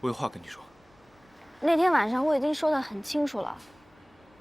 我有话跟你说。那天晚上我已经说得很清楚了，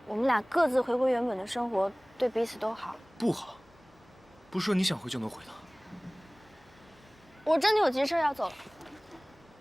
我们俩各自回归原本的生活，对彼此都好。不好，不是说你想回就能回的。我真的有急事要走了，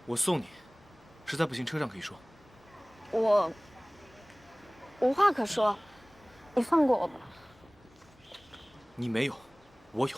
我送你，实在不行车上可以说。我无话可说，你放过我吧。你没有，我有。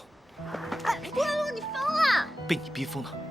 哎，顾言洛，你疯了！被你逼疯的。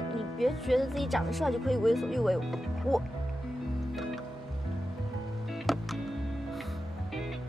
你别觉得自己长得帅就可以为所欲为，我。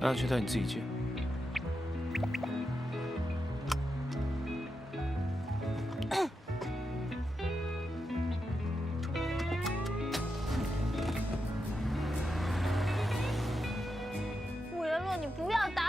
安全带你自己系。顾你不要打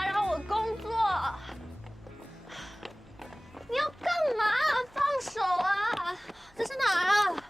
这是哪儿啊？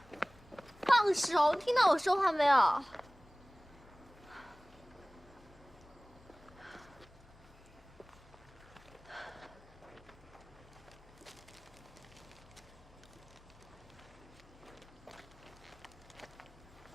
放手！听到我说话没有？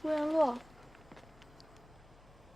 顾元洛，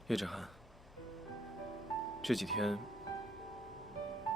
叶芷涵，这几天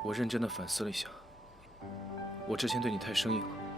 我认真的反思了一下，我之前对你太生硬了。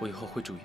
我以后会注意的。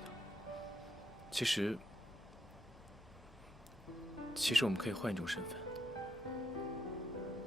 其实，其实我们可以换一种身份，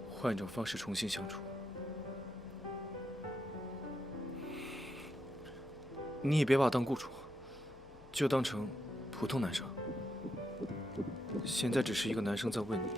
换一种方式重新相处。你也别把我当雇主，就当成普通男生。现在只是一个男生在问你，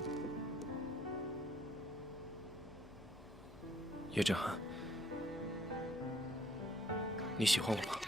叶振涵，你喜欢我吗？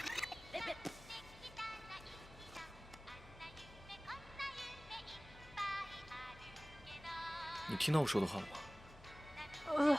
你听到我说的话了吗？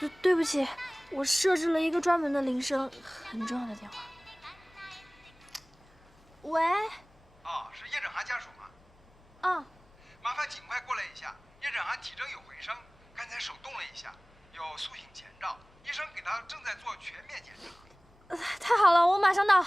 呃，对不起，我设置了一个专门的铃声，很重要的电话。喂？哦，是叶振涵家属吗？啊。麻烦尽快过来一下，叶振涵体征有回升，刚才手动了一下，有苏醒前兆，医生给他正在做全面检查。太好了，我马上到。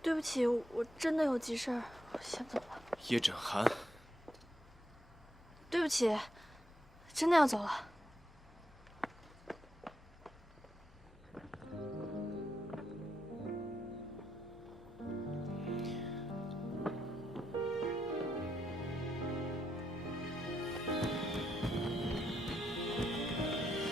对不起，我真的有急事儿，我先走了。叶振涵。对不起，真的要走了。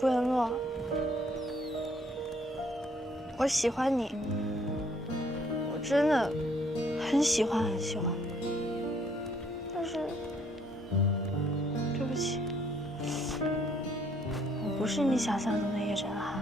顾言洛，我喜欢你，我真的很喜欢很喜欢，但是对不起，我不是你想象中的叶振涵。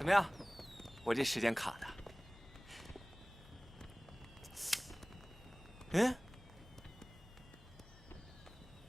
怎么样？我这时间卡的。哎，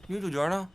女主角呢？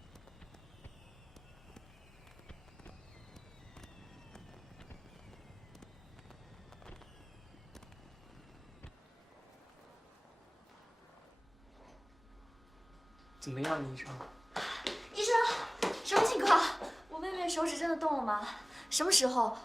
怎么样，医生？医生，什么情况？我妹妹手指真的动了吗？什么时候？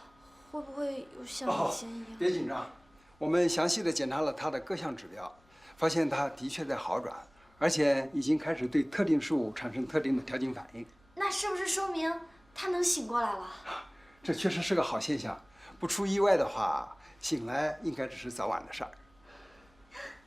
会不会有像以前一样？别紧张，我们详细的检查了他的各项指标，发现他的确在好转，而且已经开始对特定事物产生特定的条件反应。那是不是说明他能醒过来了？这确实是个好现象。不出意外的话，醒来应该只是早晚的事儿。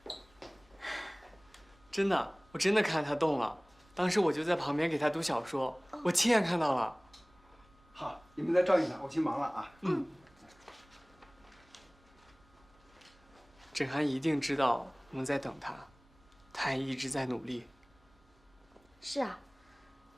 真的，我真的看见他动了。当时我就在旁边给他读小说，我亲眼看到了。好，你们再照应他，我去忙了啊。嗯枕涵一定知道我们在等他，他也一直在努力。是啊，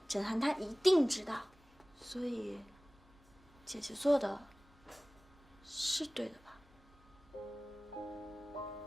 枕涵他一定知道，所以姐姐做的是对的吧？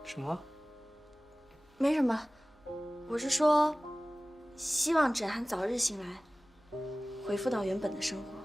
什么？没什么，我是说，希望枕涵早日醒来，恢复到原本的生活。